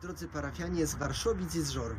Drodzy parafianie z Warszowic i z Żor,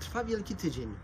trwa Wielki Tydzień.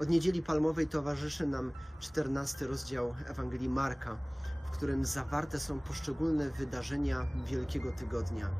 Od Niedzieli Palmowej towarzyszy nam 14 rozdział Ewangelii Marka, w którym zawarte są poszczególne wydarzenia Wielkiego Tygodnia.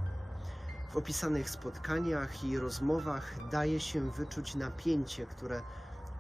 W opisanych spotkaniach i rozmowach daje się wyczuć napięcie, które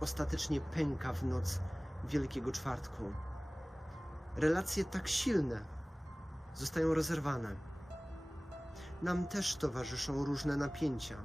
ostatecznie pęka w noc Wielkiego Czwartku. Relacje tak silne zostają rozerwane. Nam też towarzyszą różne napięcia.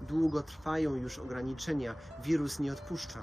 Długo trwają już ograniczenia, wirus nie odpuszcza.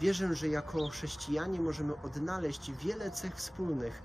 Wierzę, że jako chrześcijanie możemy odnaleźć wiele cech wspólnych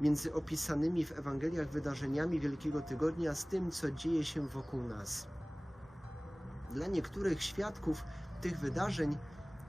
między opisanymi w Ewangeliach wydarzeniami Wielkiego Tygodnia z tym, co dzieje się wokół nas. Dla niektórych świadków tych wydarzeń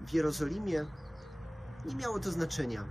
w Jerozolimie nie miało to znaczenia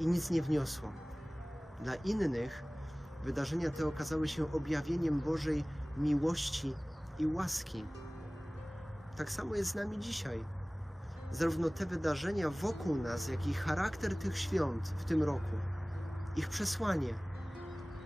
i nic nie wniosło. Dla innych wydarzenia te okazały się objawieniem Bożej miłości i łaski. Tak samo jest z nami dzisiaj. Zarówno te wydarzenia wokół nas, jak i charakter tych świąt w tym roku, ich przesłanie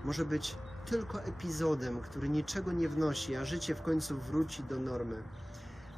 może być tylko epizodem, który niczego nie wnosi, a życie w końcu wróci do normy.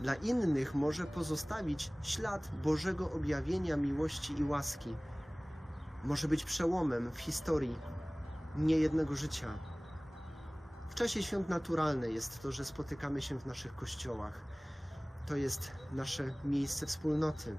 Dla innych może pozostawić ślad Bożego objawienia miłości i łaski. Może być przełomem w historii niejednego życia. W czasie świąt naturalne jest to, że spotykamy się w naszych kościołach. To jest nasze miejsce wspólnoty.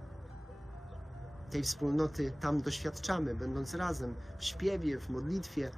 Tej wspólnoty tam doświadczamy, będąc razem w śpiewie, w modlitwie,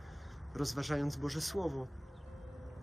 rozważając Boże Słowo,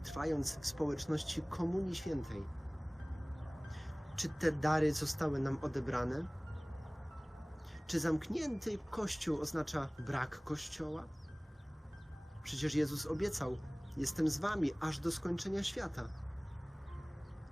trwając w społeczności Komunii Świętej. Czy te dary zostały nam odebrane? Czy zamknięty kościół oznacza brak kościoła? Przecież Jezus obiecał: Jestem z wami aż do skończenia świata.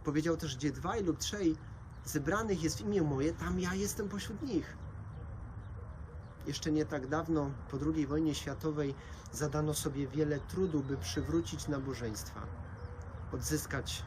Powiedział też: Gdzie dwaj lub trzej zebranych jest w imię moje, tam ja jestem pośród nich. Jeszcze nie tak dawno, po II wojnie światowej, zadano sobie wiele trudu, by przywrócić nabożeństwa, odzyskać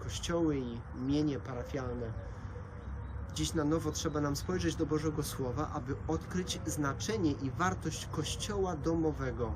kościoły i mienie parafialne. Dziś na nowo trzeba nam spojrzeć do Bożego Słowa, aby odkryć znaczenie i wartość kościoła domowego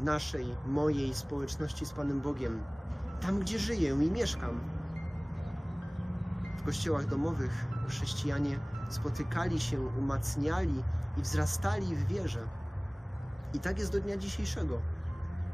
naszej, mojej społeczności z Panem Bogiem, tam gdzie żyję i mieszkam. W kościołach domowych chrześcijanie spotykali się, umacniali i wzrastali w wierze. I tak jest do dnia dzisiejszego,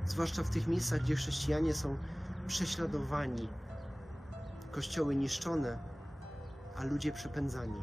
zwłaszcza w tych miejscach, gdzie chrześcijanie są prześladowani, kościoły niszczone, a ludzie przepędzani.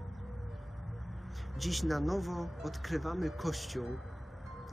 Dziś na nowo odkrywamy Kościół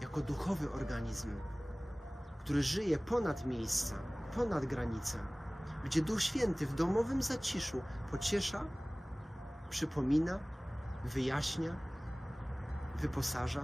jako duchowy organizm, który żyje ponad miejsca, ponad granice, gdzie Duch Święty w domowym zaciszu pociesza, przypomina, wyjaśnia, wyposaża.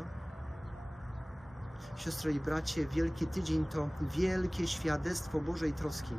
Siostro i bracie, Wielki Tydzień to wielkie świadectwo Bożej troski.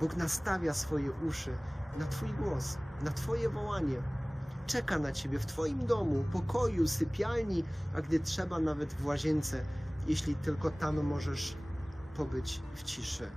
Bóg nastawia swoje uszy na Twój głos, na Twoje wołanie. Czeka na Ciebie w Twoim domu, pokoju, sypialni, a gdy trzeba nawet w łazience, jeśli tylko tam możesz pobyć w ciszy.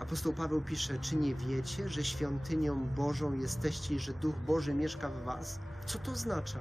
Apostoł Paweł pisze: Czy nie wiecie, że świątynią Bożą jesteście i że Duch Boży mieszka w Was? Co to oznacza?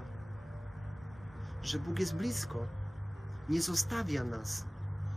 Że Bóg jest blisko, nie zostawia nas.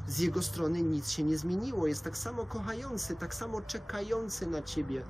Z Jego strony nic się nie zmieniło. Jest tak samo kochający, tak samo czekający na Ciebie.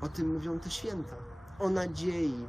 O tym mówią te święta. O nadziei,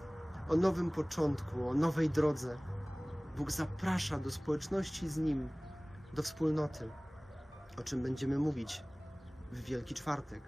o nowym początku, o nowej drodze. Bóg zaprasza do społeczności z Nim, do wspólnoty. O czym będziemy mówić w Wielki Czwartek.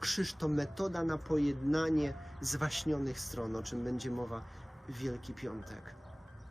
Krzyż to metoda na pojednanie zwaśnionych stron, o czym będzie mowa w Wielki Piątek.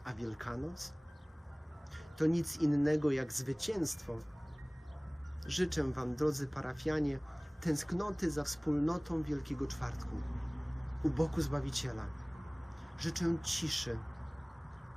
A Wielkanoc? To nic innego jak zwycięstwo. Życzę Wam, drodzy parafianie, tęsknoty za wspólnotą Wielkiego Czwartku, u boku Zbawiciela. Życzę ciszy,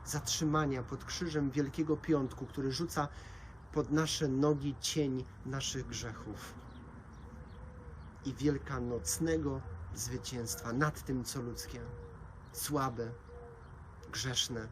zatrzymania pod krzyżem Wielkiego Piątku, który rzuca pod nasze nogi cień naszych grzechów i wielkanocnego zwycięstwa nad tym, co ludzkie, słabe, grzeszne.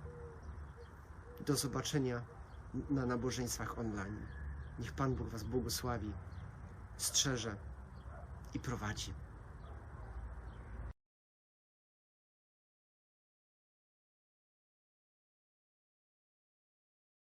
Do zobaczenia na nabożeństwach online. Niech Pan Bóg Was błogosławi, strzeże i prowadzi.